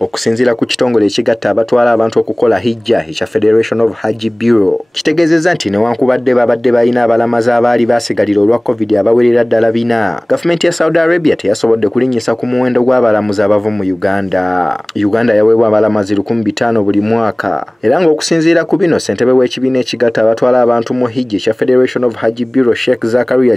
okusinziira ku kitongole ekigatta abatwala abantu okukola hijja ekya federation of hajj bureau. Kitegeezezza nti newankubadde babadde balina abalamazi abaali baasigalira olwa covid abawerera ddala bina. Gavumenti ya saudi arabia teyasobodde kulinnyisa ku muwendo gw'abalamuzi abavu mu uganda. Uganda yaweebwa abalamazi 15 buli mwaka. Era ng'okusinziira ku bino ssentebe w'ekibiina ekigatta abatwala abantu mu hijja ekya federation of hajj bureau sheikh zakaria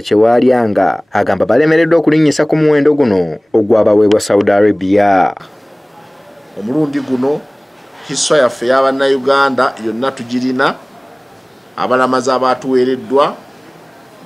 kyewaalyanga agamba balemereddwa okulinnyisa ku muwendo guno ogwabaweebwa saudi arabia omulundi guno hiswa yaffe y'abannayuganda yonna tugirina abalamazi abatuweereddwa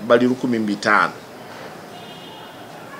bali 15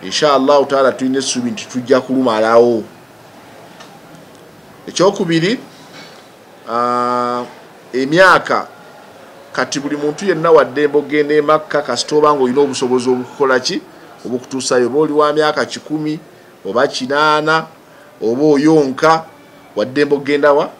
inshallahu taala tulina essuubi nti tujja kulumalawo. Ekyokubiri emyaka kati buli muntu yenna waddembe ogenda emakka kasita oba nga olina obusobozi obukukola ki? Obukutuusayo oba oli wa myaka kikumi oba kinaana oba oyonka waddembe ogendawa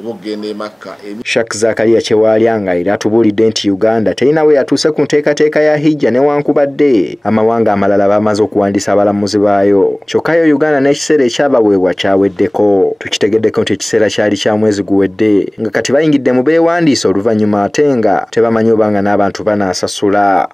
oba okgenda emakka shak zakariya kyewalyanga era atubuulidde nti uganda terina we yatuuse ku nteekateeka ya hijja newankubadde amawanga amalala bamaze okuwandiisa abalamuzi baayo. Kyokka yo uganda n'ekiseera ekyabaweebwa kyaweddeko. Tukitegeddeko nti ekiseera kyali kya mwezi guwedde. Nga kati bayingidde mu beewandiisa oluvannyuma ate nga tebamanyi oba nga n'abantu banaasasula.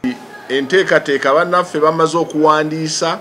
Enteekateeka bannaffe bamaze okuwandiisa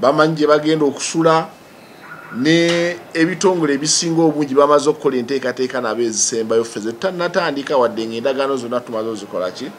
bamanyi gye bagenda okusula ne ebitongole ebisinga obungi bamaze okukola enteekateeka nabo ezisembayo ffe ze tutanatandika wadde ngaendagaano zonna tumaze ozikola ki?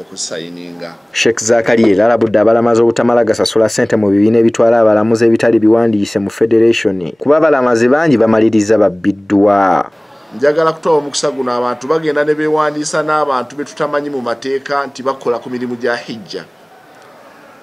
Okusayininga. Sheikh zakariya era alabudde abalamazi obutamala gasasula ssente mu bibiina ebitwala abalamuzi ebitali biwandiise mu federation. Kuba abalamazi bangi bamaliriza babbiddwa. Njagala kutwala omukisa guno abantu bagenda ne beewandiisa n'abantu be tutamanyi mu mateeka nti bakola ku mirimu gya hijja.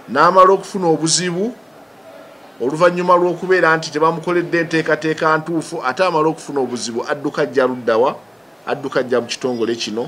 N'amala okufuna obuzibu oluvannyuma lw'okubeera nti tebamukoledde enteekateeka ntuufu ate amala okufuna obuzibu adduka ajja luddawa adduka ajja mu kitongole kino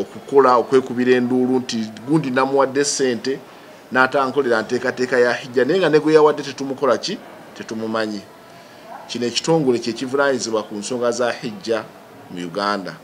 okukola okwekubira enduulu nti gundi namuwadde ssente n'atankolera nteekateeka ya hijja naye nga ne gwe yawadde tetumukola ki? Tetumumanyi. Kino ekitongole kyekivunanyizibwa ku nsonga za hijja mu uganda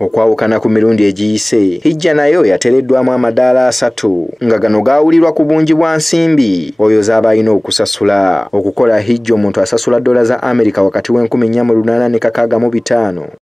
okwawukana ku mirundi egiyise hijja nayo yateereddwamu amadaala asatu. Nga gano gaawulirwa ku bungi bwa nsimbi. Oyo z'aba alina okusasula. Okukola hijja omuntu asasula dola za amerika wakati w'enkumi nnya mu lunaana ne kakaaga mu bitaano